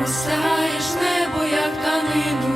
розтягаєш небо, як тканину,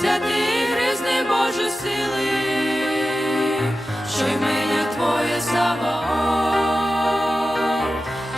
святий грізний Боже сили, що імення Твоє слава,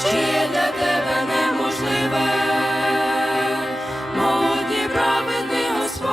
чи є для тебе неможливе? Могутній праведний Господь,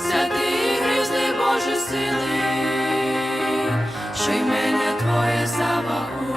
святий грізний Боже сили, що імення Твоє на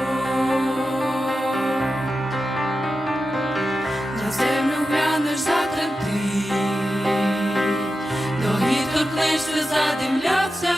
серця,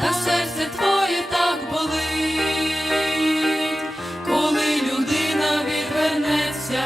та серце твоє так болить, коли людина відвернеться,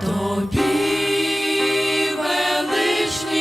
тобі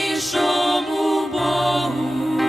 величнішому Богу,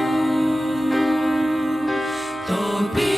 тобі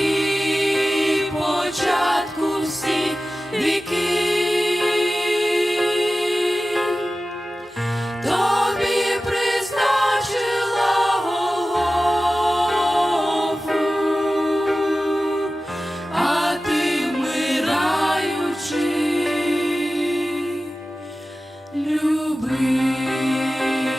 початку всіх віків.